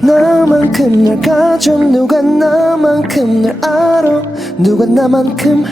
나만큼 날 가져? 누가 나만큼 날 알아? 누가 나만큼?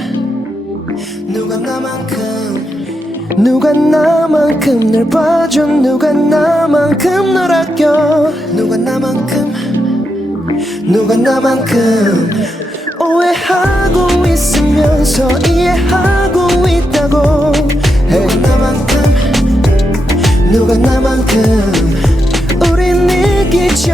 누가 나만큼? 누가 나만큼 날 봐줘? 누가 나만큼 널 아껴? 누가 나만큼? 누가 나만큼? 오해하고 있으면서 이해하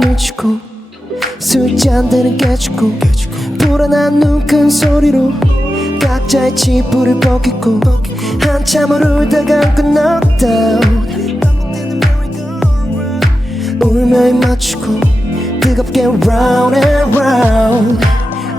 미치고 술잔들은 깨지고 불안한 눈큰 소리로 각자의 치부를 벗기고 한참을 울다가 끝났다. 울며 입 맞추고 뜨겁게 round and round.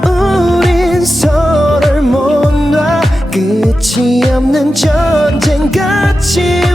우린 서로를 못 놔. 끝이 없는 전쟁 같지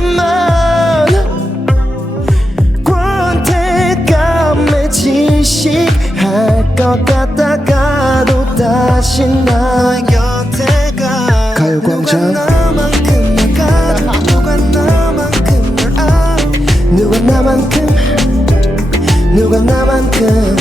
것 같다가도 다시 나의 곁에 가 가요광장. 누가 나만큼 날 가져 누가 나만큼 날 알아. 누가 나만큼 누가 나만큼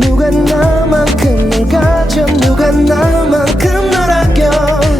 누가 나만큼 날 가져. 누가 나만큼 널 아껴.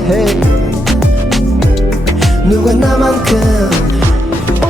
Hey. 누가 나만큼.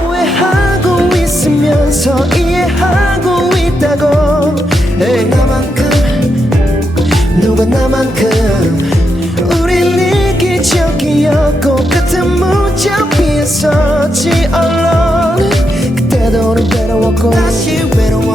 오해하고 있으면서 이해하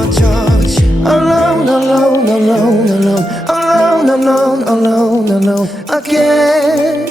your touch Alone, alone, alone, alone Alone, alone, alone, alone Again,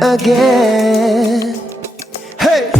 again Hey!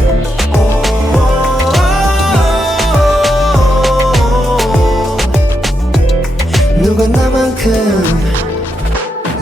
누가 나만큼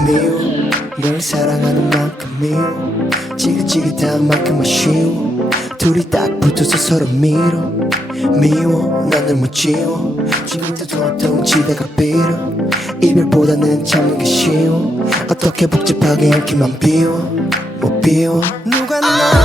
미워 널 사랑하는 만큼 미워 지긋지긋한 만큼 아쉬워 둘이 딱 붙어서 서로 밀어 미워 난널 못 지워. 지금도 도통 집에가 빌어 이별보다는 참는 게 쉬워. 어떻게 복잡하게 이렇게만 비워 못 비워. 누가 나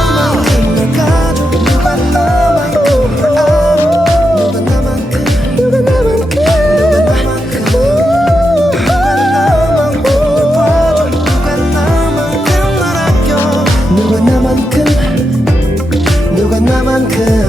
만큼